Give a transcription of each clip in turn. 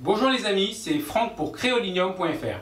Bonjour les amis, c'est Franck pour créolinium.fr.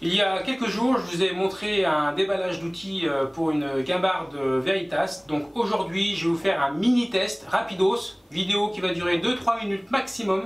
Il y a quelques jours, je vous ai montré un déballage d'outils euh, pour une guimbarde Veritas. Donc aujourd'hui, je vais vous faire un mini test rapidos, vidéo qui va durer 2-3 minutes maximum.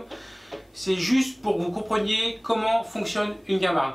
C'est juste pour que vous compreniez comment fonctionne une guimbarde.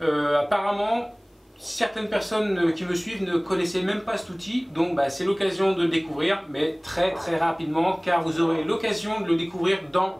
Euh, apparemment, certaines personnes qui me suivent ne connaissaient même pas cet outil, donc bah, c'est l'occasion de le découvrir, mais très très rapidement, car vous aurez l'occasion de le découvrir dans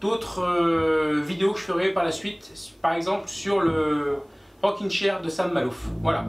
d'autres euh, vidéos que je ferai par la suite, par exemple sur le Rocking Chair de Sam Malouf. Voilà.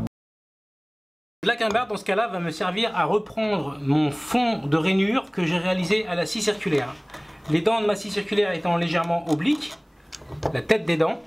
La guimbarde dans ce cas-là va me servir à reprendre mon fond de rainure que j'ai réalisé à la scie circulaire. Les dents de ma scie circulaire étant légèrement obliques, la tête des dents,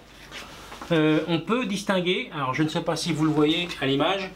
euh, on peut distinguer, alors je ne sais pas si vous le voyez à l'image,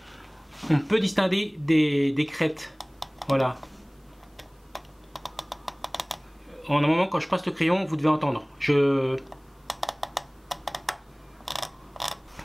on peut distinguer des, crêtes. Voilà, en un moment quand je passe le crayon vous devez entendre. Je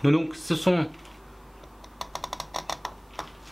donc ce sont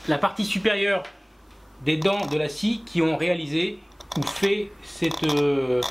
la partie supérieure des dents de la scie qui ont réalisé ou fait cette, euh,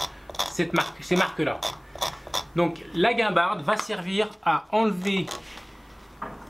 cette marque, ces marques là donc la guimbarde va servir à enlever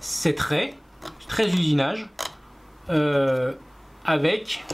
ces traits très usinage euh, avec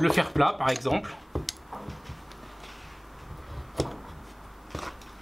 le fer plat par exemple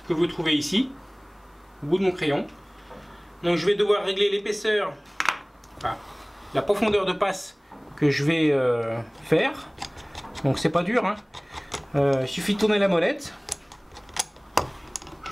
que vous trouvez ici, au bout de mon crayon. Donc je vais devoir régler l'épaisseur, la profondeur de passe que je vais euh, faire. Donc c'est pas dur. Hein. Euh, il suffit de tourner la molette.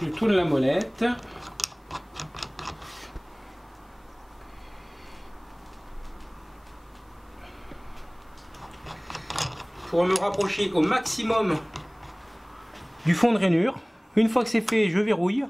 Je tourne la molette. Pour me rapprocher au maximum du fond de rainure. Une fois que c'est fait, je verrouille.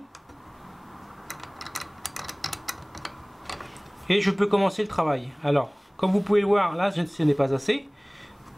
Et je peux commencer le travail. Alors, comme vous pouvez le voir, là, ce n'est pas assez.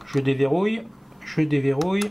Je déverrouille, je déverrouille.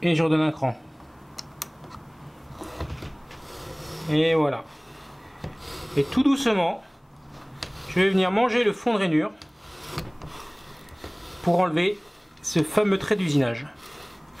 Et je redonne un cran. Et voilà. Et tout doucement, je vais venir manger le fond de rainure pour enlever ce fameux trait d'usinage.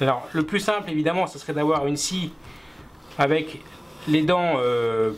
Alors, le plus simple, évidemment, ce serait d'avoir une scie avec les dents, euh,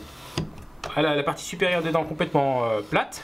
à la, partie supérieure des dents complètement euh, plate.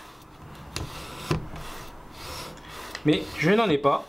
Mais je n'en ai pas.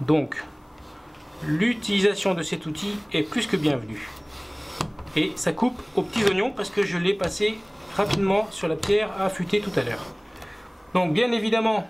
Donc, l'utilisation de cet outil est plus que bienvenue. Et ça coupe aux petits oignons parce que je l'ai passé rapidement sur la pierre à affûter tout à l'heure. Donc, bien évidemment,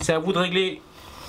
c'est à vous de régler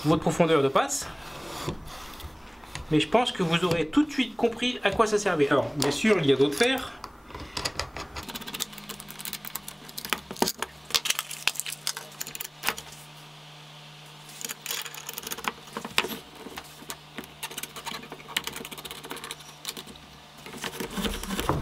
votre profondeur de passe mais je pense que vous aurez tout de suite compris à quoi ça servait. Alors, bien sûr, il y a d'autres fers.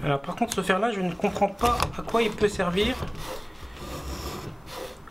Alors par contre ce fer là je ne comprends pas à quoi il peut servir.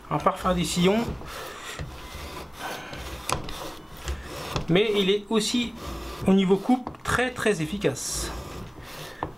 À part des sillons. Mais il est aussi au niveau coupe très très efficace.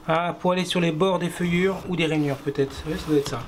Ah, pour aller sur les bords des feuillures ou des rainures peut-être, ça doit être ça.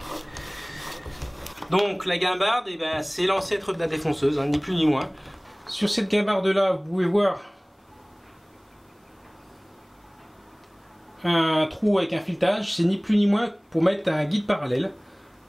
Donc la guimbarde, eh ben, c'est l'ancêtre de la défonceuse, hein, ni plus ni moins. Sur cette guimbarde là, vous pouvez voir un trou avec un filetage, c'est ni plus ni moins pour mettre un guide parallèle.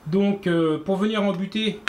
Donc euh, pour venir en buter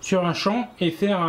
sur un champ et faire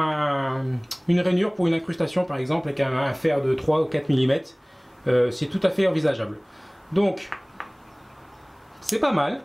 une rainure pour une incrustation par exemple avec un, fer de 3 ou 4 mm. Euh, c'est tout à fait envisageable. Donc, c'est pas mal.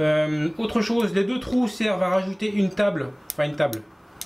Euh, autre chose, les deux trous servent à rajouter une table, enfin une table,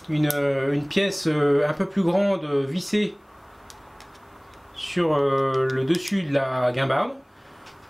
une, euh, pièce un peu plus grande vissée sur le dessus de la guimbarde.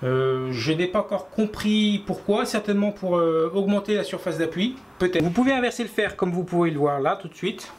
Euh, je n'ai pas encore compris pourquoi, certainement pour euh, augmenter la surface d'appui, peut-être. Vous pouvez inverser le fer comme vous pouvez le voir là tout de suite.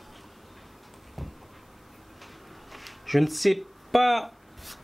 Je ne sais pas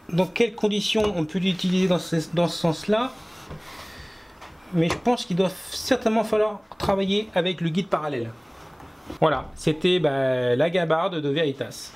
dans quelles conditions on peut l'utiliser dans ce, sens-là, mais je pense qu'il doit certainement falloir travailler avec le guide parallèle. Voilà, c'était bah, la gabarde de Veritas.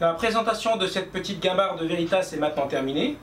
La présentation de cette petite gabarde de Veritas est maintenant terminée.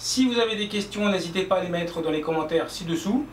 Si vous avez des questions, n'hésitez pas à les mettre dans les commentaires ci-dessous.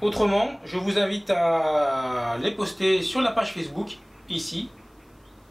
Autrement, je vous invite à les poster sur la page Facebook, ici.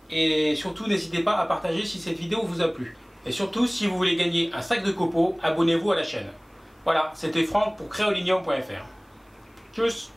Et surtout, n'hésitez pas à partager si cette vidéo vous a plu. Et surtout, si vous voulez gagner un sac de copeaux, abonnez-vous à la chaîne. Voilà, c'était Franck pour créolinium.fr. Tchuss